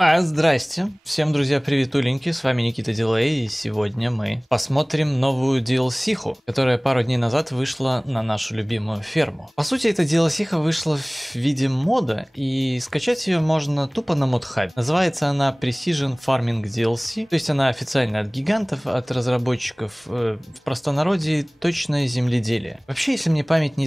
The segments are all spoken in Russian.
А, здрасте. Всем, друзья, приветуленьки, с вами Никита Дилей, и сегодня мы посмотрим новую DLC-ху, которая пару дней назад вышла на нашу любимую ферму. По сути, эта DLC вышла в виде мода, и скачать ее можно тупо на модхабе. Называется она Precision Farming DLC, то есть она официально от гигантов, от разработчиков, э, в простонародье точное земледелие. Вообще, если мне память не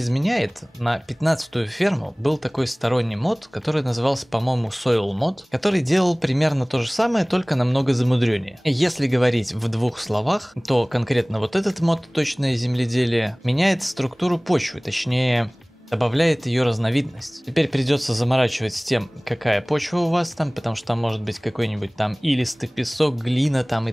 изменяет, на 15-ю ферму был такой сторонний мод, который назывался, по-моему, Soil Mod, который делал делал примерно то же самое, только намного замудреннее. Если говорить в двух словах, то конкретно вот этот мод «Точное земледелие» меняет структуру почвы, точнее добавляет ее разновидность. Теперь придется заморачивать с тем, какая почва у вас там, потому что там может быть какой-нибудь там илистый песок, глина там и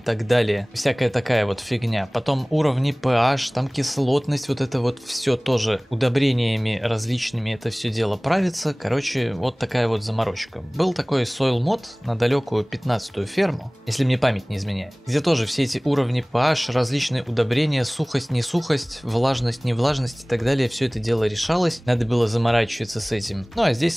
так далее. Всякая такая вот фигня. Потом уровни pH, там кислотность, вот это вот все тоже удобрениями различными это все дело правится. Короче, вот такая вот заморочка. Был такой soil мод на далекую 15-ю ферму, если мне память не изменяет, где тоже все эти уровни pH, различные удобрения, сухость, не сухость, влажность, не влажность и так далее, все это дело решалось надо было заморачиваться с этим. Ну а здесь,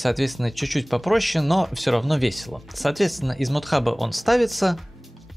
соответственно, чуть-чуть попроще, но все равно весело. Соответственно, из модхаба он ставится,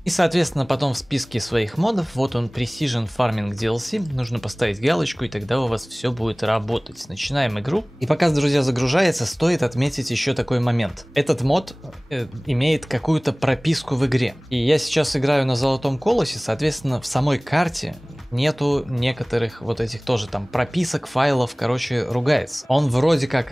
и соответственно потом в списке своих модов, вот он Precision Farming DLC, нужно поставить галочку и тогда у вас все будет работать. Начинаем игру. И пока, друзья, загружается, стоит отметить еще такой момент. Этот мод э, имеет какую-то прописку в игре. И я сейчас играю на золотом колосе, соответственно в самой карте нету некоторых вот этих тоже там прописок, файлов, короче, ругается. Он вроде как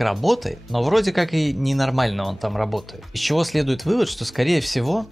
работает, но вроде как и ненормально он там работает. Из чего следует вывод, что скорее всего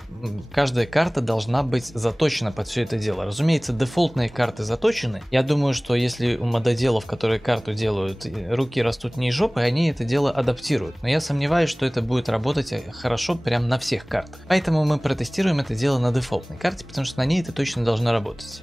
каждая карта должна быть заточена под все это дело. Разумеется, дефолтные карты заточены. Я думаю, что если у мододелов, которые карту делают, руки растут не из жопы, они это дело адаптируют. Но я сомневаюсь, что это будет работать э, хорошо прям на всех картах. Поэтому мы протестируем это дело на дефолтной карте, потому что на ней это точно должно работать.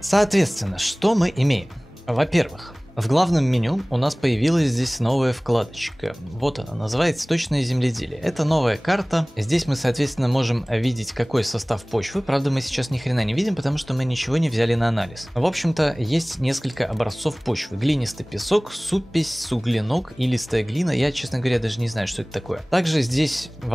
Соответственно, что мы имеем? Во-первых, в главном меню у нас появилась здесь новая вкладочка. Вот она, называется «Точное земледелие». Это новая карта. Здесь мы, соответственно, можем видеть, какой состав почвы. Правда, мы сейчас ни хрена не видим, потому что мы ничего не взяли на анализ. В общем-то, есть несколько образцов почвы. Глинистый песок, супесь, суглинок и листая глина. Я, честно говоря, даже не знаю, что это такое. Также здесь в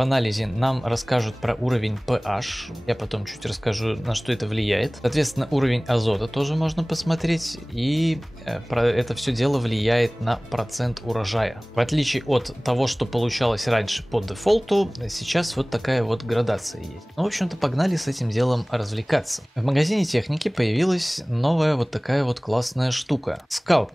анализе нам расскажут про уровень pH. Я потом чуть расскажу, на что это влияет. Соответственно, уровень азота тоже можно посмотреть. И э, про это это все дело влияет на процент урожая. В отличие от того, что получалось раньше по дефолту, сейчас вот такая вот градация есть. Ну, в общем-то, погнали с этим делом развлекаться. В магазине техники появилась новая вот такая вот классная штука. Скаут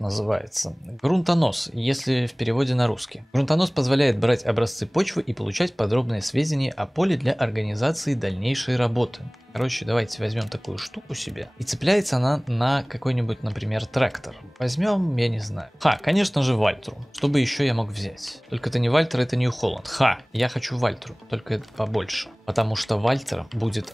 называется. Грунтонос, если в переводе на русский. Грунтонос позволяет брать образцы почвы и получать подробные сведения о поле для организации дальнейшей работы. Короче, давайте возьмем такую штуку себе. И цепляется она на какой-нибудь, например, трактор. Возьмем, я не знаю. Ха, конечно же, Вальтру. Что бы еще я мог взять? Только это не Вальтер, это Нью-Холланд. Ха, я хочу Вальтру, только это побольше. Потому что Вальтер будет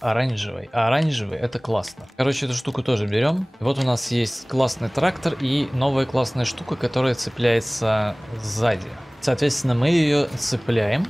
оранжевый, а оранжевый это классно. Короче, эту штуку тоже берем. Вот у нас есть классный трактор и новая классная штука, которая цепляется сзади. Соответственно, мы ее цепляем.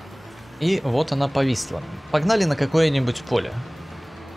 И вот она повисла. Погнали на какое-нибудь поле.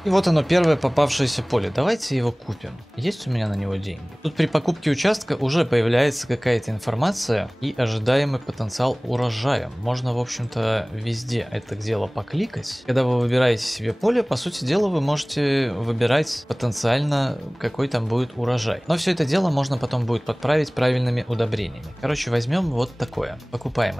И вот оно, первое попавшееся поле. Давайте его купим. Есть у меня на него деньги? Тут при покупке участка уже появляется какая-то информация и ожидаемый потенциал урожая. Можно, в общем-то, везде это дело покликать. Когда вы выбираете себе поле, по сути дела, вы можете выбирать потенциально, какой там будет урожай. Но все это дело можно потом будет подправить правильными удобрениями. Короче, возьмем вот такое. Покупаем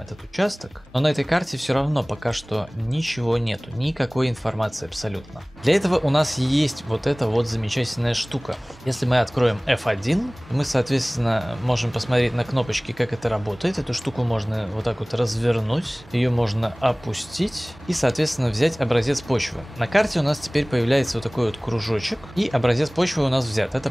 этот участок. Но на этой карте все равно пока что ничего нету. Никакой информации абсолютно. Для этого этого у нас есть вот эта вот замечательная штука. Если мы откроем F1, мы, соответственно, можем посмотреть на кнопочки, как это работает. Эту штуку можно вот так вот развернуть, ее можно опустить и, соответственно, взять образец почвы. На карте у нас теперь появляется вот такой вот кружочек, и образец почвы у нас взят. Это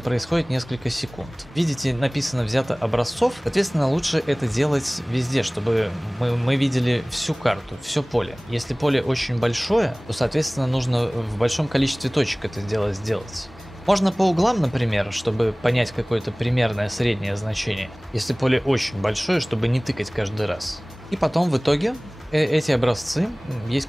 происходит несколько секунд. Видите, написано взято образцов, соответственно, лучше это делать везде, чтобы мы, мы видели всю карту, все поле. Если поле очень большое, то, соответственно, нужно в большом количестве количестве точек это дело сделать. Можно по углам, например, чтобы понять какое-то примерное среднее значение, если поле очень большое, чтобы не тыкать каждый раз. И потом в итоге э эти образцы, есть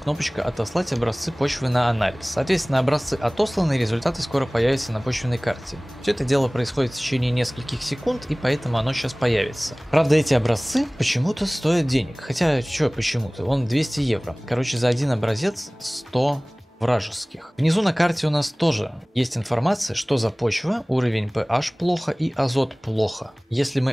кнопочка «Отослать образцы почвы на анализ». Соответственно, образцы отосланы, результаты скоро появятся на почвенной карте. Все это дело происходит в течение нескольких секунд, и поэтому оно сейчас появится. Правда, эти образцы почему-то стоят денег. Хотя, что почему-то? Он 200 евро. Короче, за один образец 100 вражеских. Внизу на карте у нас тоже есть информация, что за почва, уровень pH плохо и азот плохо. Если мы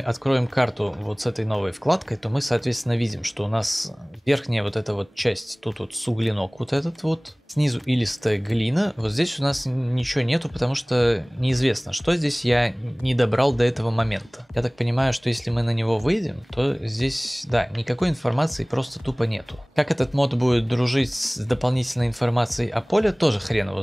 откроем карту вот с этой новой вкладкой, то мы соответственно видим, что у нас верхняя вот эта вот часть, тут вот суглинок вот этот вот, снизу илистая глина. Вот здесь у нас ничего нету, потому что неизвестно, что здесь я не добрал до этого момента. Я так понимаю, что если мы на него выйдем, то здесь, да, никакой информации просто тупо нету. Как этот мод будет дружить с дополнительной информацией о поле, тоже хрен его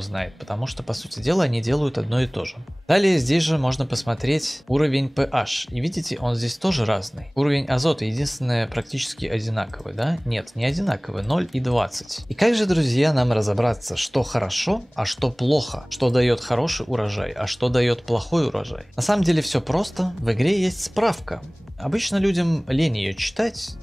знает, потому что, по сути дела, они делают одно и то же. Далее здесь же можно посмотреть уровень pH. И видите, он здесь тоже разный. Уровень азота единственное практически одинаковый, да? Нет, не одинаковый, 0 и 20. И как же, друзья, нам разобраться разобраться, что хорошо, а что плохо, что дает хороший урожай, а что дает плохой урожай. На самом деле все просто, в игре есть справка. Обычно людям лень ее читать,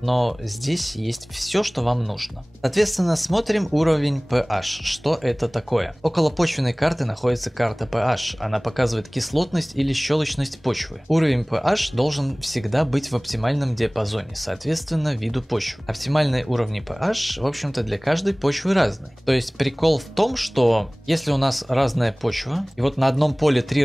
но здесь есть все, что вам нужно. Соответственно, смотрим уровень pH. Что это такое? Около почвенной карты находится карта pH. Она показывает кислотность или щелочность почвы. Уровень pH должен всегда быть в оптимальном диапазоне, соответственно виду почвы. Оптимальные уровни pH, в общем-то, для каждой почвы разные. То есть прикол в том, что если у нас разная почва, и вот на одном поле три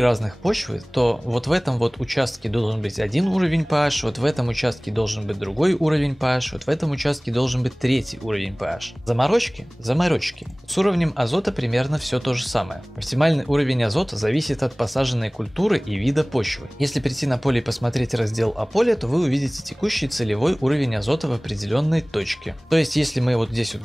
разных почвы, то вот в этом вот участке должен быть один уровень pH, вот в этом участке должен быть другой уровень pH, вот в этом участке должен быть третий уровень pH pH. Заморочки? Заморочки. С уровнем азота примерно все то же самое. Оптимальный уровень азота зависит от посаженной культуры и вида почвы. Если прийти на поле и посмотреть раздел о поле, то вы увидите текущий целевой уровень азота в определенной точке. То есть если мы вот здесь вот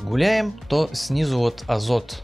гуляем, то снизу вот азот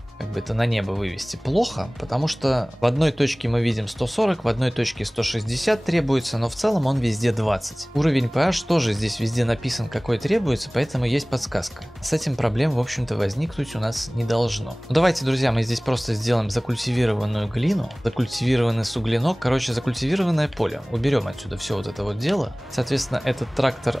как бы это на небо вывести плохо, потому что в одной точке мы видим 140, в одной точке 160 требуется, но в целом он везде 20. Уровень pH тоже здесь везде написан какой требуется, поэтому есть подсказка. С этим проблем в общем-то возникнуть у нас не должно. Ну, давайте, друзья, мы здесь просто сделаем закультивированную глину, закультивированный суглинок, короче закультивированное поле. Уберем отсюда все вот это вот дело. Соответственно, этот трактор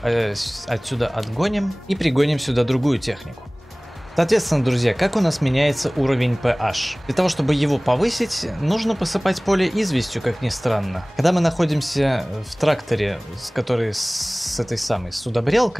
э, отсюда отгоним и пригоним сюда другую технику. Соответственно, друзья, как у нас меняется уровень pH? Для того, чтобы его повысить, нужно посыпать поле известью, как ни странно. Когда мы находимся в тракторе, с которой с этой самой с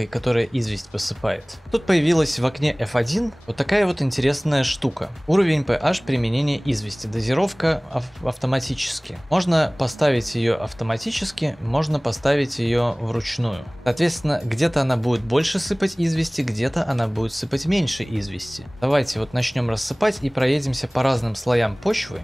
которая известь посыпает, тут появилась в окне F1 вот такая вот интересная штука. Уровень pH применения извести. Дозировка ав автоматически. Можно поставить ее автоматически, можно поставить ее вручную. Соответственно, где-то она будет больше сыпать извести, где-то она будет сыпать меньше извести извести. Давайте вот начнем рассыпать и проедемся по разным слоям почвы.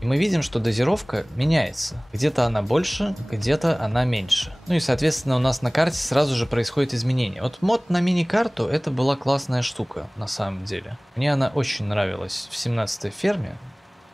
И мы видим, что дозировка меняется. Где-то она больше, где-то она меньше. Ну и соответственно у нас на карте сразу же происходит изменение. Вот мод на мини-карту это была классная штука на самом деле. Мне она очень нравилась в 17 ферме.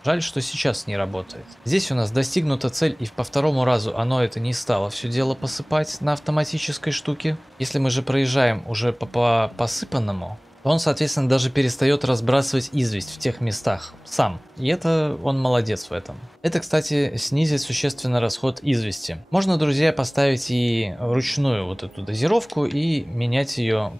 Жаль, что сейчас не работает. Здесь у нас достигнута цель и по второму разу оно это не стало все дело посыпать на автоматической штуке. Если мы же проезжаем уже по, по посыпанному, он, соответственно, даже перестает разбрасывать известь в тех местах сам. И это он молодец в этом. Это, кстати, снизит существенно расход извести. Можно, друзья, поставить и вручную вот эту дозировку и менять ее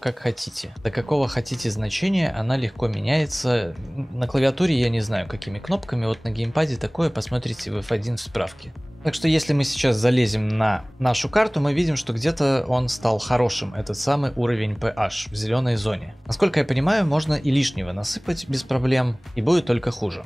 как хотите. До какого хотите значения она легко меняется. На клавиатуре я не знаю какими кнопками, вот на геймпаде такое, посмотрите в F1 в справке. Так что если мы сейчас залезем на нашу карту, мы видим, что где-то он стал хорошим, этот самый уровень pH в зеленой зоне. Насколько я понимаю, можно и лишнего насыпать без проблем, и будет только хуже.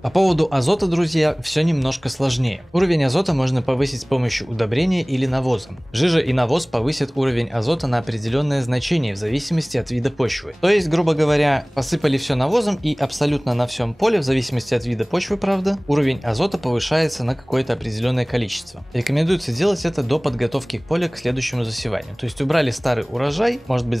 По поводу азота, друзья, все немножко сложнее. Уровень азота можно повысить с помощью удобрения или навоза. Жижа и навоз повысят уровень азота на определенное значение в зависимости от вида почвы. То есть, грубо говоря, посыпали все навозом и абсолютно на всем поле, в зависимости от вида почвы, правда, уровень азота повышается на какое-то определенное количество. Рекомендуется делать это до подготовки поля к следующему засеванию. То есть убрали старый урожай, может быть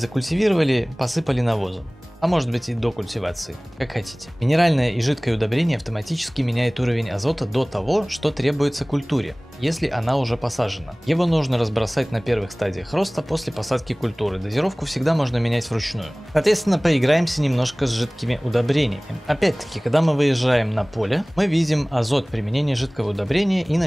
закультивировали, посыпали навозом а может быть и до культивации, как хотите. Минеральное и жидкое удобрение автоматически меняет уровень азота до того, что требуется культуре. Если она уже посажена. Его нужно разбросать на первых стадиях роста после посадки культуры. Дозировку всегда можно менять вручную. Соответственно, поиграемся немножко с жидкими удобрениями. Опять-таки, когда мы выезжаем на поле, мы видим азот применения жидкого удобрения и на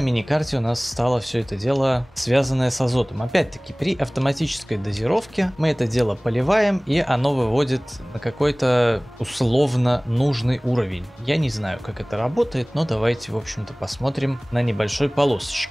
миникарте у нас стало все это дело связанное с азотом. Опять-таки, при автоматической дозировке мы это дело поливаем и оно выводит на какой-то условно нужный уровень. Я не знаю, как это работает, но давайте, в общем-то, посмотрим на небольшой полосочке.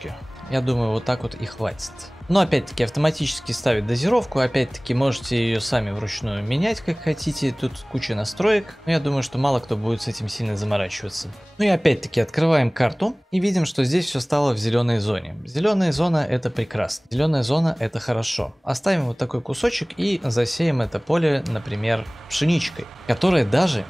Я думаю, вот так вот и хватит. Но опять-таки автоматически ставит дозировку, опять-таки можете ее сами вручную менять как хотите, тут куча настроек, но я думаю, что мало кто будет с этим сильно заморачиваться. Ну и опять-таки открываем карту и видим, что здесь все стало в зеленой зоне. Зеленая зона это прекрасно, зеленая зона это хорошо. Оставим вот такой кусочек и засеем это поле, например, пшеничкой, которая даже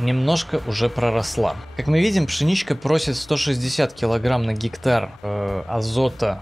немножко уже проросла. Как мы видим, пшеничка просит 160 килограмм на гектар э, азота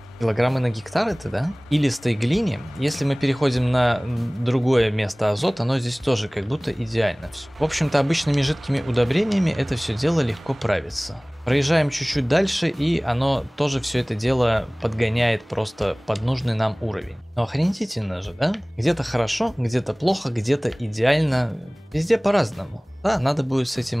Килограммы на гектар это, да? И листой глине. Если мы переходим на другое место азот, оно здесь тоже как будто идеально все. В общем-то, обычными жидкими удобрениями это все дело легко правится. Проезжаем чуть-чуть дальше, и оно тоже все это дело подгоняет просто под нужный нам уровень. Но охренительно же, да? Где-то хорошо, где-то плохо, где-то идеально. Везде по-разному. Да, надо будет с этим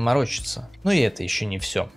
морочиться. Но и это еще не все.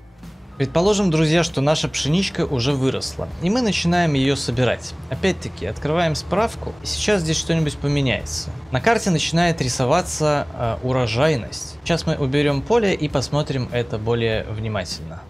Предположим, друзья, что наша пшеничка уже выросла, и мы начинаем ее собирать. Опять-таки, открываем справку, и сейчас здесь что-нибудь поменяется. На карте начинает рисоваться э, урожайность. Сейчас мы уберем поле и посмотрим это более внимательно.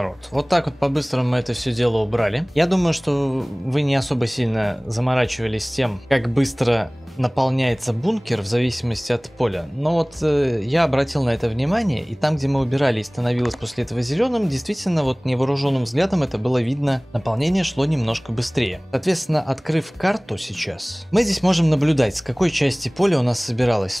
Так вот по-быстрому мы это все дело убрали. Я думаю, что вы не особо сильно заморачивались тем, как быстро наполняется бункер в зависимости от поля. Но вот э, я обратил на это внимание, и там, где мы убирали и становилось после этого зеленым, действительно вот невооруженным взглядом это было видно, наполнение шло немножко быстрее. Соответственно, открыв карту сейчас, мы здесь можем наблюдать, с какой части поля у нас собиралось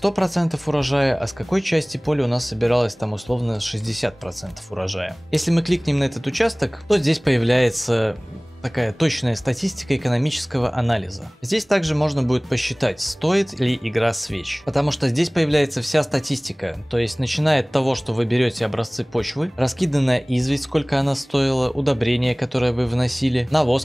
100% урожая, а с какой части поля у нас собиралось там условно 60% урожая. Если мы кликнем на этот участок, то здесь появляется такая точная статистика экономического анализа. Здесь также можно будет посчитать, стоит ли игра свеч. Потому что здесь появляется вся статистика, то есть начиная от того, что вы берете образцы почвы, раскиданная известь, сколько она стоила, удобрения, которое вы вносили, навоз,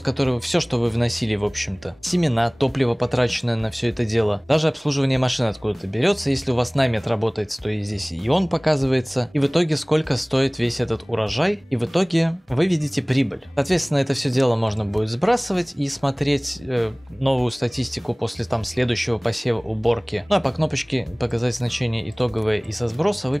который все, что вы вносили в общем-то, семена, топливо потраченное на все это дело, даже обслуживание машин откуда-то берется, если у вас намет работает, то и здесь и он показывается, и в итоге сколько стоит весь этот урожай, и в итоге вы видите прибыль. Соответственно, это все дело можно будет сбрасывать и смотреть э, новую статистику после там следующего посева уборки. Ну а по кнопочке показать значение итоговое и со сброса вы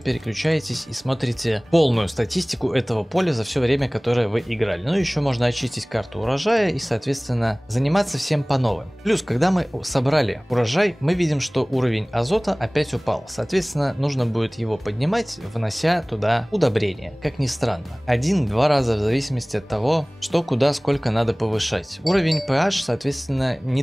переключаетесь и смотрите полную статистику этого поля за все время, которое вы играли. Ну еще можно очистить карту урожая и соответственно заниматься всем по новым. Плюс, когда мы собрали урожай, мы видим, что уровень азота опять упал. Соответственно, нужно будет его поднимать, внося туда удобрения. Как ни странно. Один-два раза в зависимости от того, что, куда, сколько надо повышать. Уровень pH, соответственно, не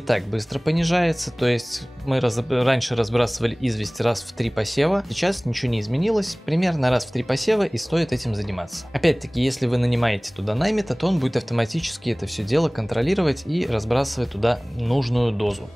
так быстро понижается, то есть мы раз, раньше разбрасывали известь раз в три посева, сейчас ничего не изменилось, примерно раз в три посева и стоит этим заниматься. Опять-таки, если вы нанимаете туда наймета, то он будет автоматически это все дело контролировать и разбрасывать туда нужную дозу.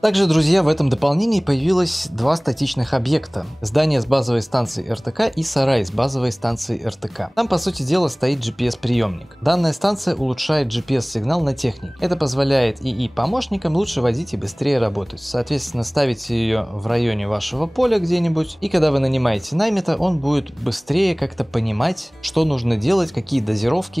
Также, друзья, в этом дополнении появилось два статичных объекта. Здание с базовой станцией РТК и сарай с базовой станцией РТК. Там, по сути дела, стоит GPS-приемник. Данная станция улучшает GPS-сигнал на технике. Это позволяет ИИ-помощникам лучше водить и быстрее работать. Соответственно, ставите ее в районе вашего поля где-нибудь, и когда вы нанимаете наймета, он будет быстрее как-то понимать, что нужно делать, какие дозировки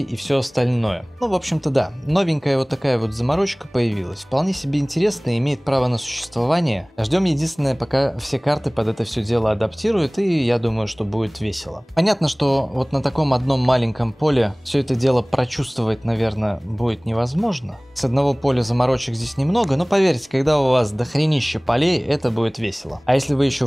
и все остальное. Ну, в общем-то, да, новенькая вот такая вот заморочка появилась. Вполне себе интересно и имеет право на существование. Ждем единственное, пока все карты под это все дело адаптируют, и я думаю, что будет весело. Понятно, что вот на таком одном маленьком поле все это дело прочувствовать, наверное, будет невозможно. С одного поля заморочек здесь немного, но поверьте, когда у вас дохренище полей, это будет весело. А если вы еще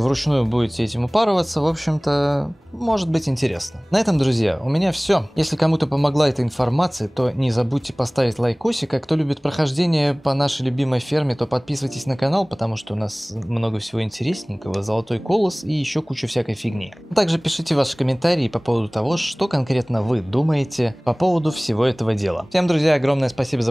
вручную будете этим упарываться, в общем-то, может быть интересно. На этом, друзья, у меня все. Если кому-то помогла эта информация, то не забудьте поставить лайкосик, а кто любит прохождение по нашей любимой ферме, то подписывайтесь на канал, потому что у нас много всего интересненького, золотой колос и еще куча всякой фигни. Также пишите ваши комментарии по поводу того, что конкретно вы думаете по поводу всего этого дела. Всем, друзья, огромное спасибо за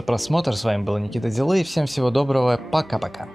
просмотр, с вами был Никита Дилей, всем всего доброго, пока-пока.